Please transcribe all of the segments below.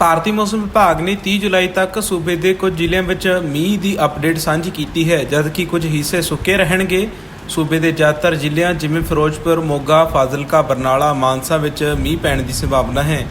ਭਾਰਤੀ ਮੌਸਮ ਵਿਭਾਗ ਨੇ 30 ਜੁਲਾਈ ਤੱਕ ਸੂਬੇ ਦੇ ਕੁਝ ਜ਼ਿਲ੍ਹਿਆਂ ਵਿੱਚ ਮੀਂਹ ਦੀ ਅਪਡੇਟ ਸਾਂਝੀ ਕੀਤੀ ਹੈ, ਜਦਕਿ ਕੁਝ ਹਿੱਸੇ ਸੁੱਕੇ ਰਹਿਣਗੇ। ਸੂਬੇ ਦੇ ਜ਼ਿਆਦਾਤਰ ਜ਼ਿਲ੍ਹਿਆਂ ਜਿਵੇਂ ਫਿਰੋਜ਼ਪੁਰ, ਮੋਗਾ, ਫਾਜ਼ਿਲਕਾ, ਬਰਨਾਲਾ, ਮਾਨਸਾ ਵਿੱਚ ਮੀਂਹ ਪੈਣ ਦੀ ਸੰਭਾਵਨਾ ਹੈ।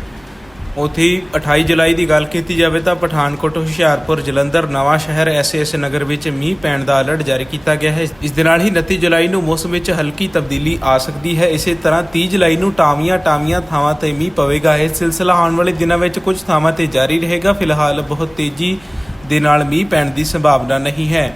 ਉੱਥੇ ਹੀ 28 ਜੁਲਾਈ ਦੀ ਗੱਲ ਕੀਤੀ ਜਾਵੇ ਤਾਂ ਪਠਾਨਕੋਟ, ਹੁਸ਼ਿਆਰਪੁਰ, ਜਲੰਧਰ, ਨਵਾਂ ਸ਼ਹਿਰ ਐਸਐਸ ਨਗਰ ਵਿੱਚ ਮੀਂਹ ਪੈਣ ਦਾ ਅਲਰਟ ਜਾਰੀ ਕੀਤਾ ਗਿਆ ਹੈ। ਇਸ ਦੇ ਨਾਲ ਹੀ 29 ਜੁਲਾਈ ਨੂੰ ਮੌਸਮ ਵਿੱਚ ਹਲਕੀ ਤਬਦੀਲੀ ਆ ਸਕਦੀ ਹੈ। ਇਸੇ ਤਰ੍ਹਾਂ 30 ਜੁਲਾਈ ਨੂੰ ਟਾਵੀਆਂ ਟਾਵੀਆਂ ਥਾਵਾਂ ਤੇ ਮੀਂਹ ਪਵੇਗਾ। ਇਹ ਸਿਲਸਿਲਾ ਆਉਣ ਵਾਲੇ ਦਿਨਾਂ ਵਿੱਚ ਕੁਝ ਥਾਵਾਂ ਤੇ ਜਾਰੀ ਰਹੇਗਾ। ਫਿਲਹਾਲ ਬਹੁਤ ਤੇਜ਼ੀ ਦੇ ਨਾਲ ਮੀਂਹ ਪੈਣ ਦੀ ਸੰਭਾਵਨਾ ਨਹੀਂ ਹੈ।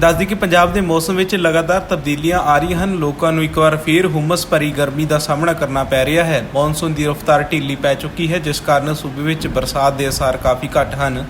ਦੱਸਦੀ ਕਿ ਪੰਜਾਬ ਦੇ ਮੌਸਮ ਵਿੱਚ ਲਗਾਤਾਰ ਤਬਦੀਲੀਆਂ ਆ ਰਹੀਆਂ ਹਨ। ਲੋਕਾਂ ਨੂੰ ਇੱਕ ਵਾਰ ਫੇਰ ਹੁਮਸ ਭਰੀ ਗਰਮੀ ਦਾ ਸਾਹਮਣਾ ਕਰਨਾ ਪੈ ਰਿਹਾ ਹੈ। ਮੌਨਸੂਨ ਦੀ ਰਫ਼ਤਾਰ ਢਿੱਲੀ ਪੈ ਚੁੱਕੀ ਹੈ, ਜਿਸ ਕਾਰਨ ਸੂਬੇ ਵਿੱਚ ਬਰਸਾਤ ਦੇ ਅਸਾਰ ਕਾਫੀ ਘੱਟ ਹਨ।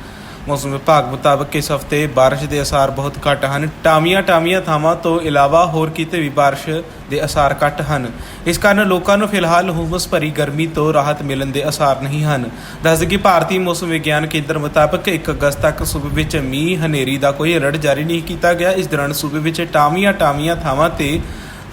ਮੌਸਮ ਵਿਭਾਗ ਮੁਤਾਬਕ ਇਸ ਹਫ਼ਤੇ ਬਾਰਿਸ਼ ਦੇ ਅਸਾਰ ਬਹੁਤ ਘੱਟ ਹਨ। ਟਾਮੀਆਂ ਟਾਮੀਆਂ ਥਾਵਾਂ ਤੋਂ ਇਲਾਵਾ ਹੋਰ ਕਿਤੇ ਵੀ ਬਾਰਿਸ਼ ਦੇ ਅਸਾਰ ਘੱਟ ਹਨ। ਇਸ ਕਾਰਨ ਲੋਕਾਂ ਨੂੰ ਫਿਲਹਾਲ ਹੁਮਸ ਭਰੀ ਗਰਮੀ ਤੋਂ ਰਾਹਤ ਮਿਲਣ ਦੇ ਅਸਾਰ ਨਹੀਂ ਹਨ। ਦੱਸਦੇ ਕਿ ਭਾਰਤੀ ਮੌਸਮ ਵਿਗਿਆਨ ਕੇਂਦਰ ਮੁਤਾਬਕ 1 ਅਗਸਤ ਤੱਕ ਸੂਬੇ ਵਿੱਚ ਮੀਂਹ ਹਨੇਰੀ ਦਾ ਕੋਈ ਅਲਰਟ ਜਾਰੀ ਨਹੀਂ ਕੀਤਾ ਗਿਆ। ਇਸ ਦੌਰਾਨ ਸੂਬੇ ਵਿੱਚ ਟਾਵੀਆਂ ਟਾਵੀਆਂ ਥਾਵਾਂ ਤੇ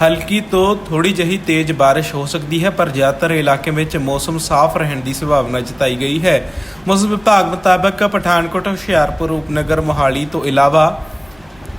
ਹਲਕੀ ਤੋਂ ਥੋੜੀ ਜਿਹੀ ਤੇਜ਼ ਬਾਰਿਸ਼ ਹੋ ਸਕਦੀ ਹੈ, ਪਰ ਜ਼ਿਆਦਾਤਰ ਇਲਾਕੇ ਵਿੱਚ ਮੌਸਮ ਸਾਫ਼ ਰਹਿਣ ਦੀ ਸੰਭਾਵਨਾ ਜਤਾਈ ਗਈ ਹੈ। ਮੌਸਮ ਵਿਭਾਗ ਮੁਤਾਬਕ ਪਠਾਨਕੋਟ, ਹੁਸ਼ਿਆਰਪੁਰ ਉਪਨਗਰ ਮੋਹਾਲੀ ਤੋਂ ਇਲਾਵਾ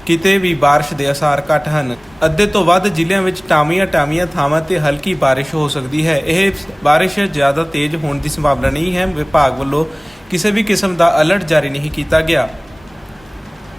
ਕਿਤੇ ਵੀ ਬਾਰਿਸ਼ ਦੇ ਅਸਾਰ ਘੱਟ ਹਨ। ਅੱਧੇ ਤੋਂ ਵੱਧ ਜ਼ਿਲ੍ਹਿਆਂ ਵਿੱਚ ਟਾਮੀਆਂ ਟਾਮੀਆਂ ਥਾਵਾਂ ਤੇ ਹਲਕੀ ਬਾਰਿਸ਼ ਹੋ ਸਕਦੀ ਹੈ। ਇਹ ਬਾਰਿਸ਼ ਜ਼ਿਆਦਾ ਤੇਜ਼ ਹੋਣ ਦੀ ਸੰਭਾਵਨਾ ਨਹੀਂ ਹੈ। ਵਿਭਾਗ ਵੱਲੋਂ ਕਿਸੇ ਵੀ ਕਿਸਮ ਦਾ ਅਲਰਟ ਜਾਰੀ ਨਹੀਂ ਕੀਤਾ ਗਿਆ।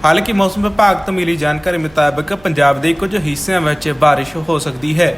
ਹਾਲਾਂਕਿ ਮੌਸਮ ਵਿਭਾਗ ਤੋਂ ਮਿਲੀ ਜਾਣਕਾਰੀ ਮੁਤਾਬਕ ਪੰਜਾਬ ਦੇ ਕੁਝ ਹਿੱਸਿਆਂ ਵਿੱਚ ਬਾਰਿਸ਼ ਹੋ ਸਕਦੀ ਹੈ।